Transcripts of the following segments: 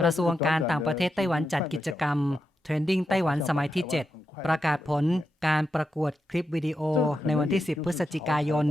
กระทรวงการต่างประเทศไต้หวันจัดกิจกรรม Trending ไต้หวันสมัยที่ 7 ประกาศผลการประกวดคลิปวิดีโอในวันที่ 10 พฤศจิกายน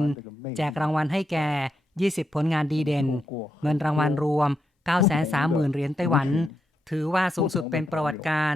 แจกรางวัลให้แก่ 20 ผลงานดีเด่น เงินรางวัลรวม 930,000 เหรียญไต้หวัน ถือว่าสูงสุดเป็นประวัติการ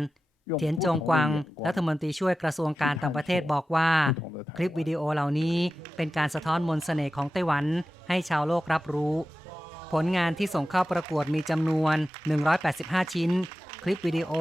เทียนจงกวางรัฐมนตรีช่วยกระทรวงการต่างประเทศบอกว่า คลิปวิดีโอเหล่านี้เป็นการสะท้อนมนต์เสน่ห์ของไต้หวันให้ชาวโลกรับรู้ ผลงานที่ส่งเข้าประกวดมีจำนวน 185 ชิ้น คลิปวิดีโอ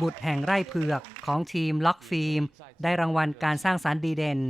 บุตรแห่งไร่เผือกของทีมล็อกฟิล์ม ได้รางวัลการสร้างสารรค์ดีเด่น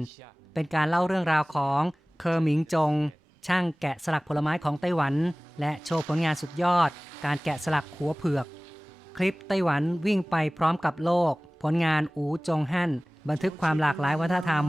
เป็นการเล่าเรื่องราวของเคอร์หมิงจง ช่างแกะสลักผลไม้ของไต้หวัน และโชว์ผลงานสุดยอด การแกะสลักหัวเผือก คลิปไต้หวันวิ่งไปพร้อมกับโลก ผลงานอูจงฮั่นบันทึกความหลากหลายวัฒนธรรม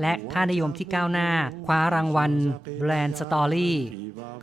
และค่านิยมที่ก้าวหน้า คว้ารางวัลแบรนด์สตอรี่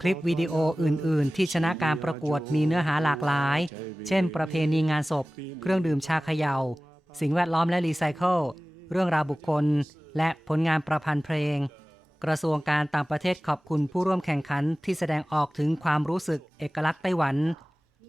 คลิปวิดีโออื่น ๆ ที่ชนะการประกวดมีเนื้อหาหลากหลาย เช่น ประเพณีงานศพ เครื่องดื่มชาเขยา่า สิ่งแวดล้อมและรีไซเคิล เรื่องราวบุคคล และผลงานประพันธ์เพลง กระทรวงการต่างประเทศขอบคุณผู้ร่วมแข่งขันที่แสดงออกถึงความรู้สึกเอกลักษณ์ไต้หวัน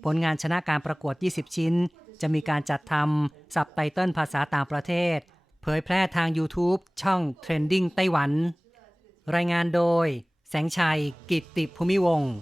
ผลงานชนะการประกวด 20 ชิ้น จะมีการจัดทำสับไตเติลภาษาต่างประเทศ เผยแพร่ทาง YouTube ช่อง Trending ไต้หวัน รายงานโดย แสงชัย กิตติภูมิวงศ์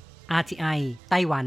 RTI ไต้หวัน